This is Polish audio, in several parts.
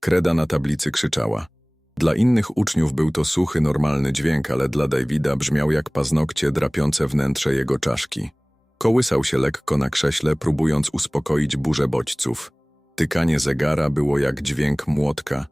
Kreda na tablicy krzyczała. Dla innych uczniów był to suchy, normalny dźwięk, ale dla Davida brzmiał jak paznokcie drapiące wnętrze jego czaszki. Kołysał się lekko na krześle, próbując uspokoić burzę bodźców. Tykanie zegara było jak dźwięk młotka.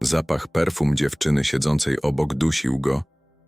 Zapach perfum dziewczyny siedzącej obok dusił go,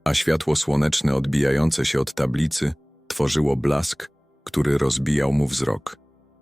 a światło słoneczne odbijające się od tablicy tworzyło blask, który rozbijał mu wzrok.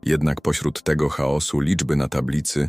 Jednak pośród tego chaosu liczby na tablicy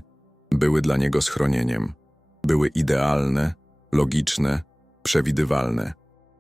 były dla niego schronieniem. Były idealne, logiczne, przewidywalne.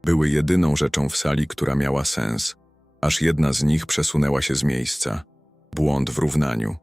Były jedyną rzeczą w sali, która miała sens, aż jedna z nich przesunęła się z miejsca. Błąd w równaniu.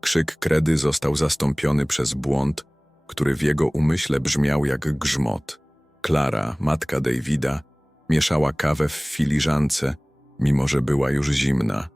Krzyk kredy został zastąpiony przez błąd, który w jego umyśle brzmiał jak grzmot. Klara, matka Davida, mieszała kawę w filiżance, mimo że była już zimna.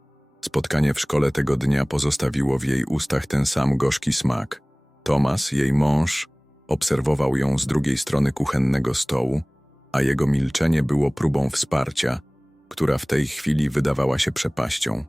Spotkanie w szkole tego dnia pozostawiło w jej ustach ten sam gorzki smak. Tomas, jej mąż, obserwował ją z drugiej strony kuchennego stołu, a jego milczenie było próbą wsparcia, która w tej chwili wydawała się przepaścią.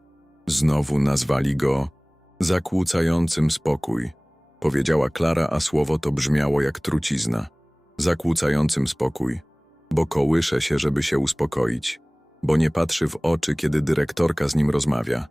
Znowu nazwali go zakłócającym spokój, powiedziała Klara, a słowo to brzmiało jak trucizna. Zakłócającym spokój, bo kołysze się, żeby się uspokoić, bo nie patrzy w oczy, kiedy dyrektorka z nim rozmawia.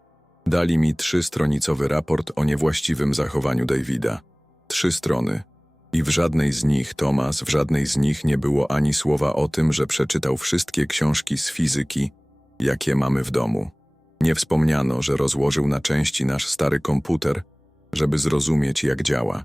Dali mi trzystronicowy raport o niewłaściwym zachowaniu Davida. Trzy strony. I w żadnej z nich, Tomas, w żadnej z nich nie było ani słowa o tym, że przeczytał wszystkie książki z fizyki, jakie mamy w domu. Nie wspomniano, że rozłożył na części nasz stary komputer, żeby zrozumieć, jak działa.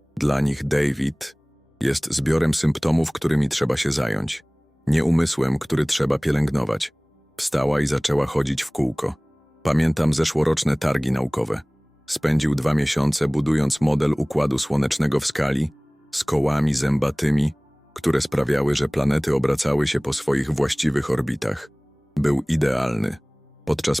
Dla nich David jest zbiorem symptomów, którymi trzeba się zająć. Nie umysłem, który trzeba pielęgnować. Wstała i zaczęła chodzić w kółko. Pamiętam zeszłoroczne targi naukowe. Spędził dwa miesiące budując model układu słonecznego w skali, z kołami zębatymi, które sprawiały, że planety obracały się po swoich właściwych orbitach. Był idealny. Podczas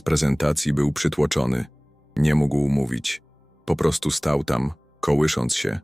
prezentacji był przytłoczony. Nie mógł mówić. Po prostu stał tam, kołysząc się.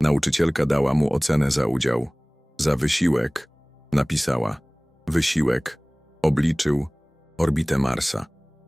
Nauczycielka dała mu ocenę za udział. Za wysiłek, napisała. Wysiłek. Obliczył orbitę Marsa.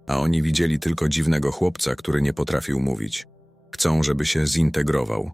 A oni widzieli tylko dziwnego chłopca, który nie potrafił mówić. Chcą, żeby się zintegrował.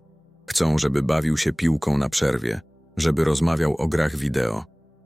Chcą, żeby bawił się piłką na przerwie, żeby rozmawiał o grach wideo.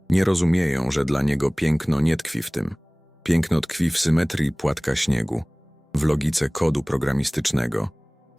Nie rozumieją, że dla niego piękno nie tkwi w tym. Piękno tkwi w symetrii płatka śniegu, w logice kodu programistycznego,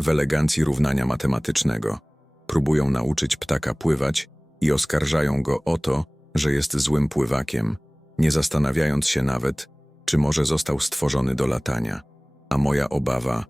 w elegancji równania matematycznego. Próbują nauczyć ptaka pływać i oskarżają go o to, że jest złym pływakiem, nie zastanawiając się nawet, czy może został stworzony do latania. A moja obawa,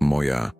moja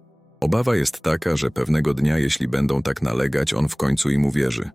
obawa jest taka, że pewnego dnia, jeśli będą tak nalegać, on w końcu im uwierzy.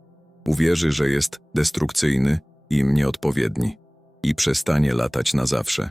Uwierzy, że jest destrukcyjny i im nieodpowiedni i przestanie latać na zawsze.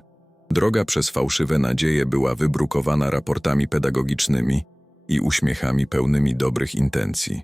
Droga przez fałszywe nadzieje była wybrukowana raportami pedagogicznymi i uśmiechami pełnymi dobrych intencji.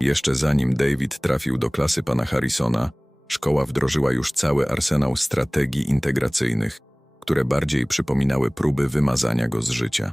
Jeszcze zanim David trafił do klasy pana Harrisona, szkoła wdrożyła już cały arsenał strategii integracyjnych, które bardziej przypominały próby wymazania go z życia.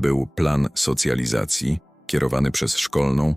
Był plan socjalizacji, kierowany przez szkolną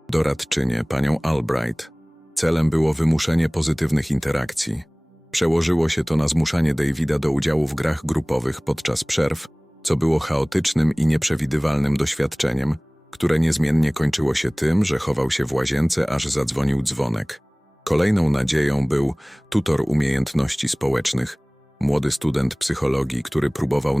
doradczynię panią Albright. Celem było wymuszenie pozytywnych interakcji. Przełożyło się to na zmuszanie Davida do udziału w grach grupowych podczas przerw, co było chaotycznym i nieprzewidywalnym doświadczeniem, które niezmiennie kończyło się tym, że chował się w łazience, aż zadzwonił dzwonek. Kolejną nadzieją był tutor umiejętności społecznych, młody student psychologii, który próbował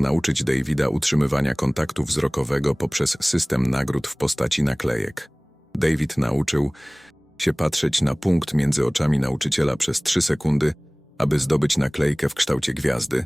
nauczyć Davida utrzymywania kontaktu wzrokowego poprzez system nagród w postaci naklejek. David nauczył się patrzeć na punkt między oczami nauczyciela przez trzy sekundy, aby zdobyć naklejkę w kształcie gwiazdy,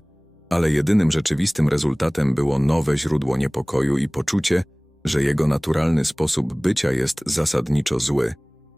ale jedynym rzeczywistym rezultatem było nowe źródło niepokoju i poczucie, że jego naturalny sposób bycia jest zasadniczo zły.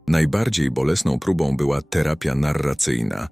Najbardziej bolesną próbą była terapia narracyjna.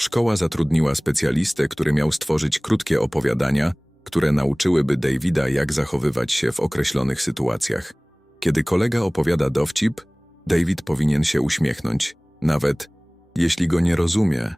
Szkoła zatrudniła specjalistę, który miał stworzyć krótkie opowiadania, które nauczyłyby Davida, jak zachowywać się w określonych sytuacjach. Kiedy kolega opowiada dowcip, David powinien się uśmiechnąć, nawet jeśli go nie rozumie,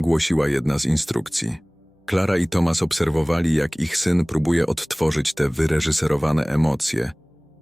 głosiła jedna z instrukcji. Klara i Tomas obserwowali, jak ich syn próbuje odtworzyć te wyreżyserowane emocje,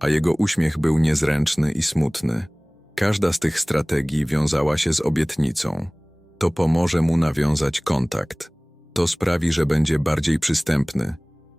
a jego uśmiech był niezręczny i smutny. Każda z tych strategii wiązała się z obietnicą. To pomoże mu nawiązać kontakt. To sprawi, że będzie bardziej przystępny.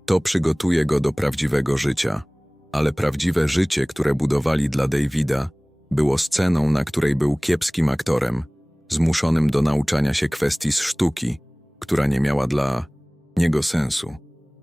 To przygotuje go do prawdziwego życia. Ale prawdziwe życie, które budowali dla Davida, było sceną, na której był kiepskim aktorem, zmuszonym do nauczania się kwestii z sztuki, która nie miała dla niego sensu.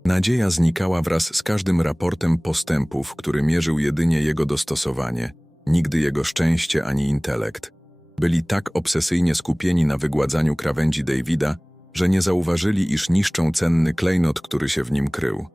Nadzieja znikała wraz z każdym raportem postępów, który mierzył jedynie jego dostosowanie, nigdy jego szczęście ani intelekt. Byli tak obsesyjnie skupieni na wygładzaniu krawędzi Davida, że nie zauważyli, iż niszczą cenny klejnot, który się w nim krył.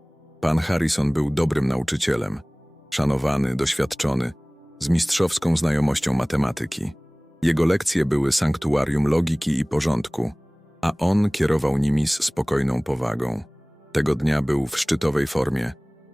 Pan Harrison był dobrym nauczycielem, szanowany, doświadczony, z mistrzowską znajomością matematyki. Jego lekcje były sanktuarium logiki i porządku, a on kierował nimi z spokojną powagą. Tego dnia był w szczytowej formie,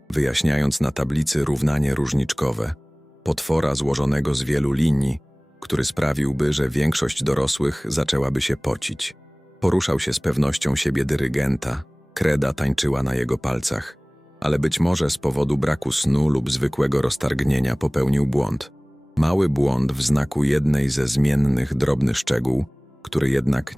wyjaśniając na tablicy równanie różniczkowe, potwora złożonego z wielu linii, który sprawiłby, że większość dorosłych zaczęłaby się pocić. Poruszał się z pewnością siebie dyrygenta, kreda tańczyła na jego palcach, ale być może z powodu braku snu lub zwykłego roztargnienia popełnił błąd. Mały błąd w znaku jednej ze zmiennych drobny szczegół, który jednak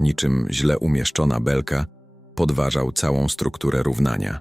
niczym źle umieszczona belka podważał całą strukturę równania.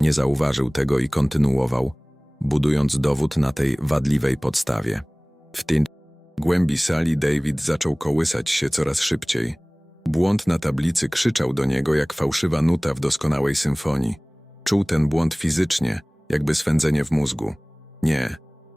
Nie zauważył tego i kontynuował, budując dowód na tej wadliwej podstawie. W tej głębi sali David zaczął kołysać się coraz szybciej. Błąd na tablicy krzyczał do niego jak fałszywa nuta w doskonałej symfonii. Czuł ten błąd fizycznie, jakby swędzenie w mózgu. Nie,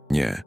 nie.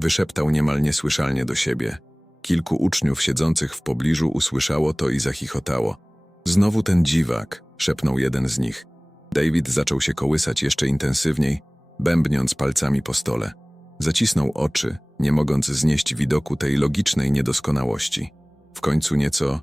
Wyszeptał niemal niesłyszalnie do siebie. Kilku uczniów siedzących w pobliżu usłyszało to i zachichotało. Znowu ten dziwak, szepnął jeden z nich. David zaczął się kołysać jeszcze intensywniej, bębniąc palcami po stole. Zacisnął oczy, nie mogąc znieść widoku tej logicznej niedoskonałości. W końcu nieco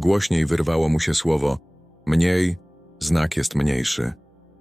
głośniej wyrwało mu się słowo mniej, znak jest mniejszy.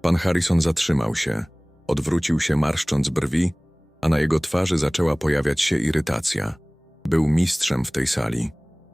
Pan Harrison zatrzymał się, odwrócił się marszcząc brwi, a na jego twarzy zaczęła pojawiać się irytacja. Był mistrzem w tej sali.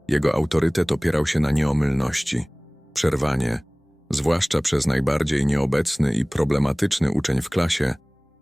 Jego autorytet opierał się na nieomylności. Przerwanie, zwłaszcza przez najbardziej nieobecny i problematyczny uczeń w klasie,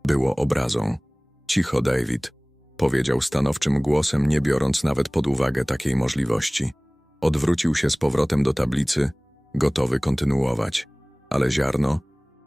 było obrazą. Cicho, David, powiedział stanowczym głosem, nie biorąc nawet pod uwagę takiej możliwości. Odwrócił się z powrotem do tablicy, gotowy kontynuować. Ale ziarno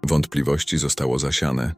wątpliwości zostało zasiane.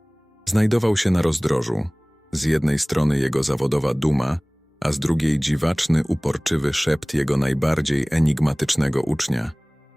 Znajdował się na rozdrożu. Z jednej strony jego zawodowa duma, a z drugiej dziwaczny, uporczywy szept jego najbardziej enigmatycznego ucznia.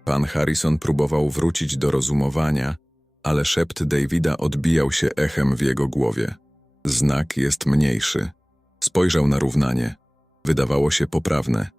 Pan Harrison próbował wrócić do rozumowania, ale szept Davida odbijał się echem w jego głowie. Znak jest mniejszy. Spojrzał na równanie. Wydawało się poprawne.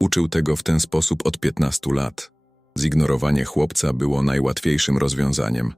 Uczył tego w ten sposób od 15 lat. Zignorowanie chłopca było najłatwiejszym rozwiązaniem.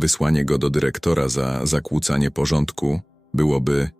Wysłanie go do dyrektora za zakłócanie porządku byłoby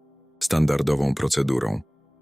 standardową procedurą.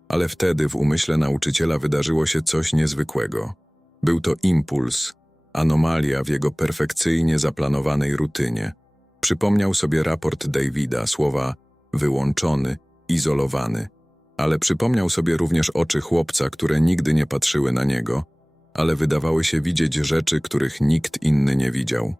Ale wtedy w umyśle nauczyciela wydarzyło się coś niezwykłego. Był to impuls, anomalia w jego perfekcyjnie zaplanowanej rutynie. Przypomniał sobie raport Davida, słowa wyłączony, izolowany, ale przypomniał sobie również oczy chłopca, które nigdy nie patrzyły na niego, ale wydawały się widzieć rzeczy, których nikt inny nie widział.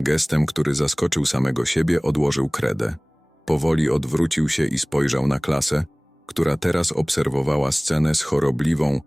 Gestem, który zaskoczył samego siebie, odłożył kredę. Powoli odwrócił się i spojrzał na klasę, która teraz obserwowała scenę z chorobliwą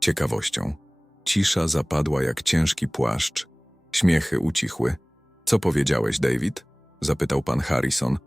ciekawością. Cisza zapadła jak ciężki płaszcz. Śmiechy ucichły. Co powiedziałeś, David? zapytał pan Harrison,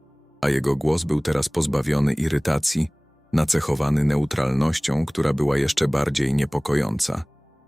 a jego głos był teraz pozbawiony irytacji, nacechowany neutralnością, która była jeszcze bardziej niepokojąca.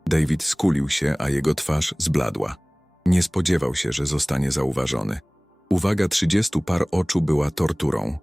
David skulił się, a jego twarz zbladła. Nie spodziewał się, że zostanie zauważony. Uwaga trzydziestu par oczu była torturą.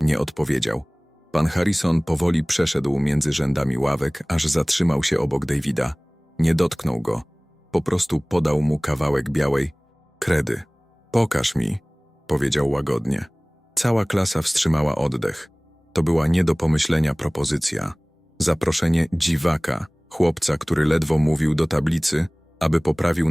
Nie odpowiedział. Pan Harrison powoli przeszedł między rzędami ławek, aż zatrzymał się obok Davida. Nie dotknął go. Po prostu podał mu kawałek białej kredy. Pokaż mi, powiedział łagodnie. Cała klasa wstrzymała oddech. To była nie do pomyślenia propozycja. Zaproszenie dziwaka, chłopca, który ledwo mówił do tablicy, aby poprawił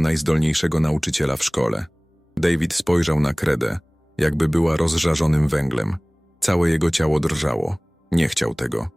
najzdolniejszego nauczyciela w szkole. David spojrzał na kredę, jakby była rozżarzonym węglem. Całe jego ciało drżało. Nie chciał tego.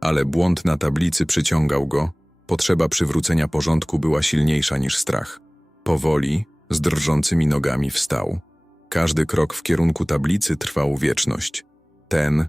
Ale błąd na tablicy przyciągał go, potrzeba przywrócenia porządku była silniejsza niż strach. Powoli, z drżącymi nogami wstał. Każdy krok w kierunku tablicy trwał wieczność. Ten,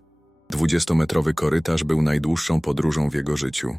dwudziestometrowy korytarz był najdłuższą podróżą w jego życiu.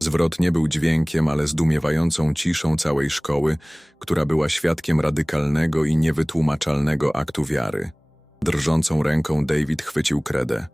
Zwrot nie był dźwiękiem, ale zdumiewającą ciszą całej szkoły, która była świadkiem radykalnego i niewytłumaczalnego aktu wiary. Drżącą ręką David chwycił kredę.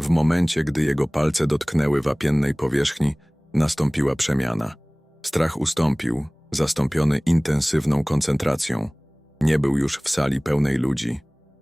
W momencie, gdy jego palce dotknęły wapiennej powierzchni, nastąpiła przemiana. Strach ustąpił, zastąpiony intensywną koncentracją. Nie był już w sali pełnej ludzi.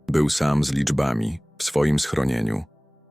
Był sam z liczbami, w swoim schronieniu.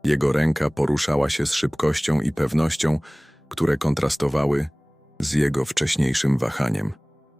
Jego ręka poruszała się z szybkością i pewnością, które kontrastowały z jego wcześniejszym wahaniem.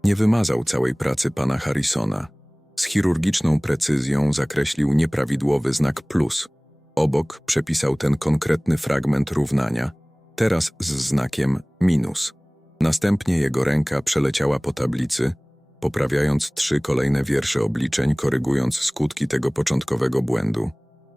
Nie wymazał całej pracy pana Harrisona. Z chirurgiczną precyzją zakreślił nieprawidłowy znak plus. Obok przepisał ten konkretny fragment równania, teraz z znakiem minus. Następnie jego ręka przeleciała po tablicy, poprawiając trzy kolejne wiersze obliczeń, korygując skutki tego początkowego błędu.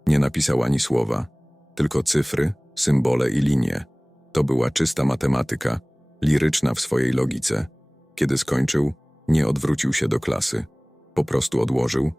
Nie napisał ani słowa, tylko cyfry, symbole i linie. To była czysta matematyka, liryczna w swojej logice. Kiedy skończył, nie odwrócił się do klasy. Po prostu odłożył,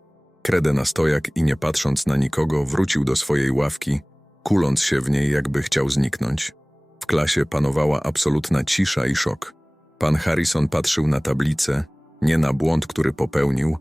kredę na stojak i nie patrząc na nikogo, wrócił do swojej ławki, kuląc się w niej, jakby chciał zniknąć. W klasie panowała absolutna cisza i szok. Pan Harrison patrzył na tablicę, nie na błąd, który popełnił,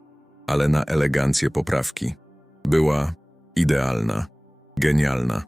ale na elegancję poprawki. Była idealna, genialna.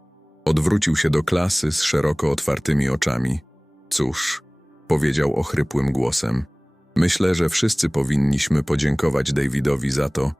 Odwrócił się do klasy z szeroko otwartymi oczami. Cóż, powiedział ochrypłym głosem. Myślę, że wszyscy powinniśmy podziękować Davidowi za to,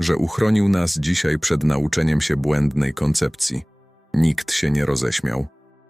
że uchronił nas dzisiaj przed nauczeniem się błędnej koncepcji. Nikt się nie roześmiał.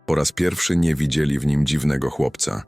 Po raz pierwszy nie widzieli w nim dziwnego chłopca.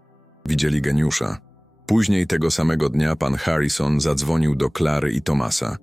Widzieli geniusza. Później tego samego dnia pan Harrison zadzwonił do Klary i Tomasa.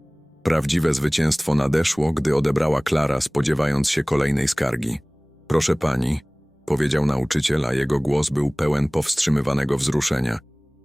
Prawdziwe zwycięstwo nadeszło, gdy odebrała Klara, spodziewając się kolejnej skargi. Proszę pani, powiedział nauczyciel, a jego głos był pełen powstrzymywanego wzruszenia.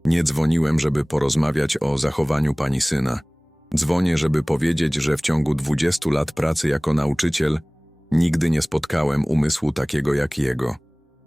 Nie dzwoniłem, żeby porozmawiać o zachowaniu pani syna. Dzwonię, żeby powiedzieć, że w ciągu 20 lat pracy jako nauczyciel nigdy nie spotkałem umysłu takiego jak jego.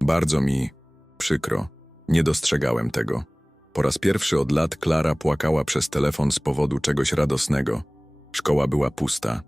Bardzo mi przykro. Nie dostrzegałem tego. Po raz pierwszy od lat Klara płakała przez telefon z powodu czegoś radosnego. Szkoła była pusta.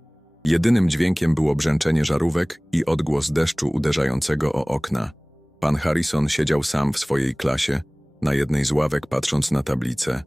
Jedynym dźwiękiem było brzęczenie żarówek i odgłos deszczu uderzającego o okna. Pan Harrison siedział sam w swojej klasie, na jednej z ławek patrząc na tablicę.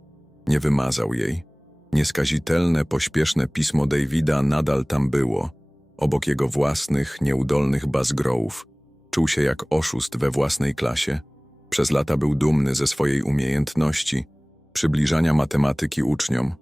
Nie wymazał jej. Nieskazitelne, pośpieszne pismo Davida nadal tam było, obok jego własnych, nieudolnych bazgrołów. Czuł się jak oszust we własnej klasie. Przez lata był dumny ze swojej umiejętności, przybliżania matematyki uczniom.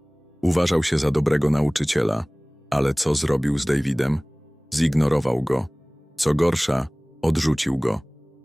Uważał się za dobrego nauczyciela, ale co zrobił z Davidem? Zignorował go. Co gorsza, odrzucił go.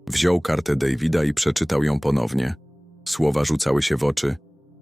Wziął kartę Davida i przeczytał ją ponownie. Słowa rzucały się w oczy,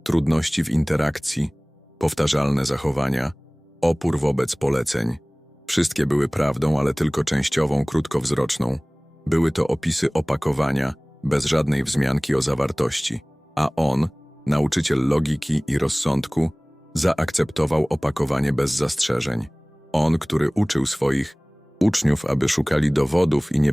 trudności w interakcji, powtarzalne zachowania, opór wobec poleceń. Wszystkie były prawdą, ale tylko częściową, krótkowzroczną. Były to opisy opakowania, bez żadnej wzmianki o zawartości. A on, nauczyciel logiki i rozsądku, zaakceptował opakowanie bez zastrzeżeń. On, który uczył swoich uczniów, aby szukali dowodów i nie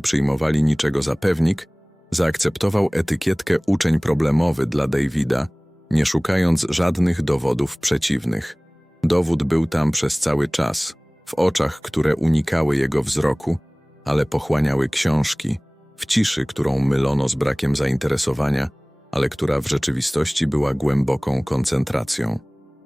przyjmowali niczego za pewnik, zaakceptował etykietkę uczeń problemowy dla Davida, nie szukając żadnych dowodów przeciwnych. Dowód był tam przez cały czas, w oczach, które unikały jego wzroku, ale pochłaniały książki, w ciszy, którą mylono z brakiem zainteresowania, ale która w rzeczywistości była głęboką koncentracją.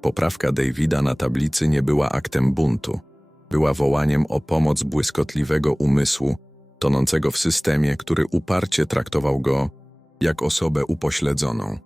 Poprawka Davida na tablicy nie była aktem buntu. Była wołaniem o pomoc błyskotliwego umysłu, tonącego w systemie, który uparcie traktował go jak osobę upośledzoną.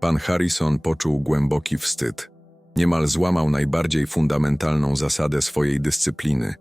Pan Harrison poczuł głęboki wstyd. Niemal złamał najbardziej fundamentalną zasadę swojej dyscypliny,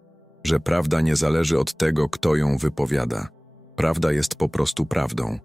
że prawda nie zależy od tego, kto ją wypowiada. Prawda jest po prostu prawdą.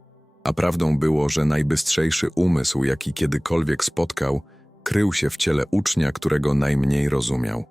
A prawdą było, że najbystrzejszy umysł, jaki kiedykolwiek spotkał, krył się w ciele ucznia, którego najmniej rozumiał.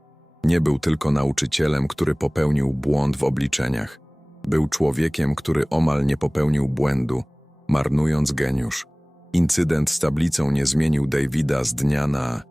Nie był tylko nauczycielem, który popełnił błąd w obliczeniach. Był człowiekiem, który omal nie popełnił błędu, marnując geniusz. Incydent z tablicą nie zmienił Davida z dnia na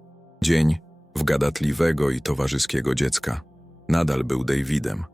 dzień w gadatliwego i towarzyskiego dziecka. Nadal był Davidem,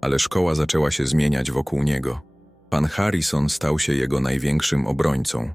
ale szkoła zaczęła się zmieniać wokół niego. Pan Harrison stał się jego największym obrońcą.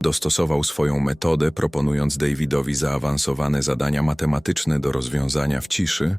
Dostosował swoją metodę, proponując Davidowi zaawansowane zadania matematyczne do rozwiązania w ciszy,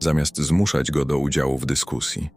zamiast zmuszać go do udziału w dyskusji.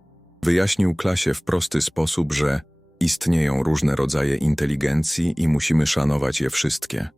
Wyjaśnił klasie w prosty sposób, że istnieją różne rodzaje inteligencji i musimy szanować je wszystkie.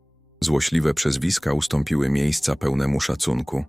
Złośliwe przezwiska ustąpiły miejsca pełnemu szacunku.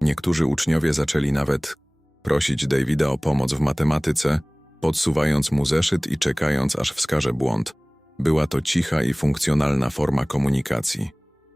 Niektórzy uczniowie zaczęli nawet prosić Davida o pomoc w matematyce, podsuwając mu zeszyt i czekając, aż wskaże błąd. Była to cicha i funkcjonalna forma komunikacji.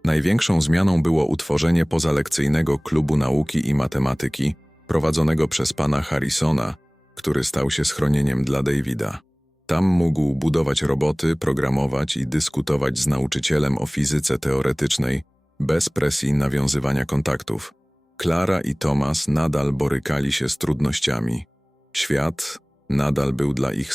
Największą zmianą było utworzenie pozalekcyjnego klubu nauki i matematyki, prowadzonego przez pana Harrisona, który stał się schronieniem dla Davida. Tam mógł budować roboty, programować i dyskutować z nauczycielem o fizyce teoretycznej, bez presji nawiązywania kontaktów. Klara i Tomas nadal borykali się z trudnościami. Świat nadal był dla ich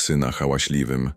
syna hałaśliwym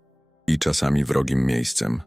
i czasami wrogim miejscem,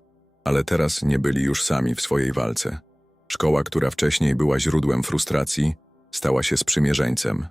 ale teraz nie byli już sami w swojej walce. Szkoła, która wcześniej była źródłem frustracji, stała się sprzymierzeńcem.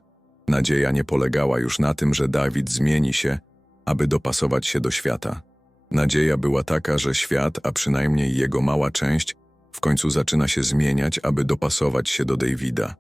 Nadzieja nie polegała już na tym, że Dawid zmieni się, aby dopasować się do świata. Nadzieja była taka, że świat, a przynajmniej jego mała część, w końcu zaczyna się zmieniać, aby dopasować się do Davida.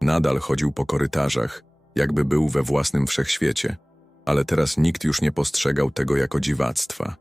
Nadal chodził po korytarzach, jakby był we własnym wszechświecie, ale teraz nikt już nie postrzegał tego jako dziwactwa.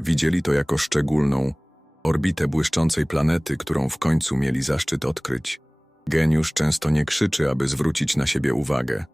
Widzieli to jako szczególną orbitę błyszczącej planety, którą w końcu mieli zaszczyt odkryć. Geniusz często nie krzyczy, aby zwrócić na siebie uwagę.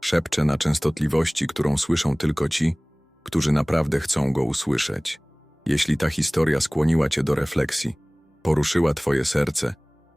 Szepcze na częstotliwości, którą słyszą tylko ci, którzy naprawdę chcą go usłyszeć. Jeśli ta historia skłoniła cię do refleksji, poruszyła twoje serce,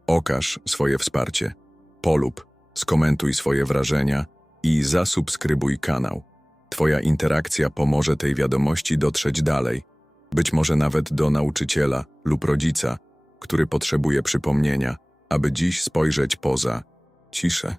okaż swoje wsparcie, polub, skomentuj swoje wrażenia i zasubskrybuj kanał. Twoja interakcja pomoże tej wiadomości dotrzeć dalej, być może nawet do nauczyciela lub rodzica, który potrzebuje przypomnienia, aby dziś spojrzeć poza ciszę.